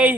এই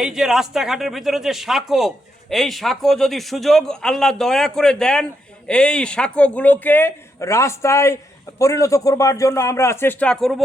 এই যে রাস্তাঘাটের ভিতরে যে সাঁকো এই সাঁকো যদি সুযোগ আল্লাহ দয়া করে দেন এই সাঁকোগুলোকে রাস্তায় পরিণত করবার জন্য আমরা চেষ্টা করব।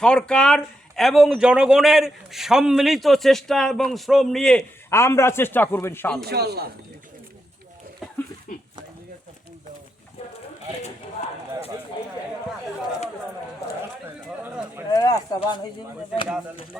সরকার এবং জনগণের সম্মিলিত চেষ্টা এবং শ্রম নিয়ে আমরা চেষ্টা করব ইনশাআল্লাহ।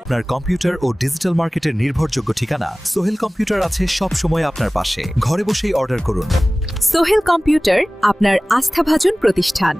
আপনার কম্পিউটার ও ডিজিটাল মার্কেটের নির্ভরযোগ্য ঠিকানা সোহেল কম্পিউটার আছে সব সময় আপনার পাশে। ঘরে বসেই অর্ডার করুন। সোহেল কম্পিউটার আপনার আস্থাভাজন প্রতিষ্ঠান।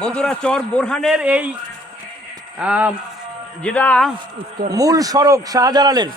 বন্ধুরা চর বোরহানের এই যেটা মূল সড়ক শাহজালালের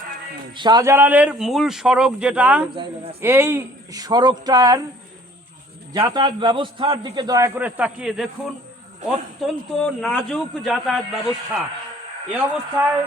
শাহজালালের মূল সড়ক যেটা এই সড়কটার যাতায়াত ব্যবস্থার দিকে দয়া করে তাকিয়ে দেখুন, অত্যন্ত নাজুক যাতায়াত ব্যবস্থা। এ অবস্থায়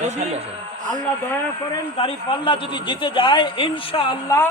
যদি আল্লাহ দয়া করেন, দাড়ি পাল্লা যদি জিতে যায় ইনশা আল্লাহ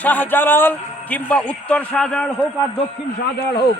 শাহজালাল কিংবা উত্তর শাহজালাল হোক আর দক্ষিণ শাহজালাল হোক,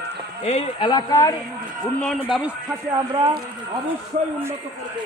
এই এলাকার উন্নয়ন ব্যবস্থাকে আমরা অবশ্যই উন্নত করব।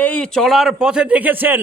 এই চলার পথে দেখেছেন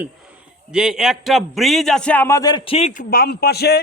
যে একটা ব্রিজ আছে আমাদের ঠিক বাম পাশে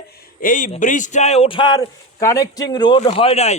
এই ব্রিজটায় ওঠার কানেক্টিং রোড হয় নাই।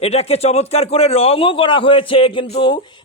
এটাকে চমৎকার করে রঙও করা হয়েছে কিন্তু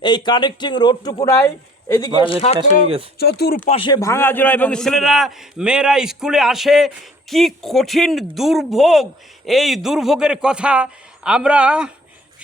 এই কানেক্টিং রোডটুকু নাই এদিকে চতুর্পাশে ভাঙা জোড়া এবং ছেলেরা মেয়েরা স্কুলে আসে। কি কঠিন দুর্ভোগ। এই দুর্ভোগের কথা আমরা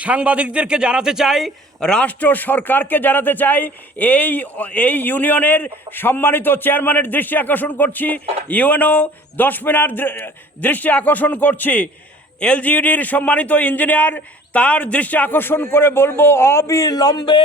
সাংবাদিকদেরকে জানাতে চাই, রাষ্ট্র সরকারকে জানাতে চাই, এই এই ইউনিয়নের সম্মানিত চেয়ারম্যানের দৃষ্টি আকর্ষণ করছি, ইউএনও দশ মিনার দৃষ্টি আকর্ষণ করছি। এলজিইডির সম্মানিত ইঞ্জিনিয়ার, তার দৃষ্টি আকর্ষণ করে বলব, অবিলম্বে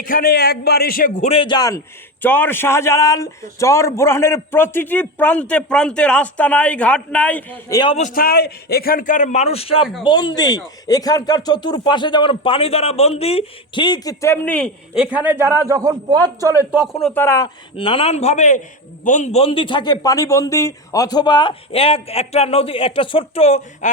এখানে একবার এসে ঘুরে যান। চর শাহজালাল, চর বুরহানের প্রতিটি প্রান্তে প্রান্তে রাস্তা নাই, ঘাট নাই। এই অবস্থায় এখানকার মানুষরা বন্দি। এখানকার চতুর্পাশে যেমন পানি দ্বারা বন্দি, ঠিক তেমনি এখানে যারা যখন পথ চলে তখনও তারা নানানভাবে বন- বন্দি থাকে, পানি বন্দি। অথবা এক, একটা নদী, একটা ছোট্ট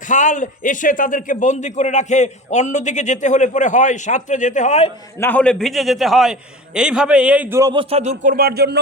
খাল এসে তাদেরকে বন্দি করে রাখে। অন্যদিকে যেতে হলে পরে হয়, সাঁতরে যেতে হয়, না হলে ভিজে যেতে হয়। এইভাবে এই দুরবস্থা দূর করবার জন্য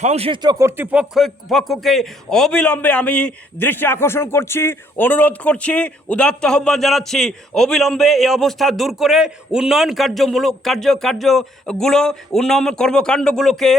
সংশ্লিষ্ট কর্তৃপক্ষ, পক্ষকে অবিলম্বে আমি দৃষ্টি আকর্ষণ করছি, অনুরোধ করছি, উদাত্ত আহ্বান জানাচ্ছি। অবিলম্বে এই অবস্থা দূর করে উন্নয়ন কার্যমূলক, কার্য, কার্যগুলো, উন্নয়ন কর্মকাণ্ডগুলোকে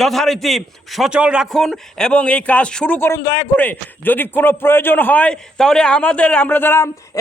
যথারীতি সচল রাখুন এবং এই কাজ শুরু করুন দয়া করে। যদি কোনো প্রয়োজন হয়, তাহলে আমাদের, আমরা যারা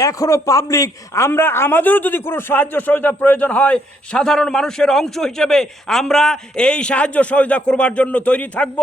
এখনও পাবলিক আমরা, আমাদেরও যদি কোনো সাহায্য সহযোগিতা প্রয়োজন হয়, সাধারণ মানুষের অংশ হিসেবে আমরা এই সাহায্য সহযোগিতা করবার জন্য তৈরি থাকব।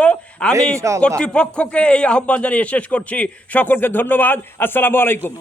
আমি কর্তৃপক্ষকে এই আহ্বান জানিয়ে শেষ করছি। সকলকে ধন্যবাদ। আসসালামু আলাইকুম।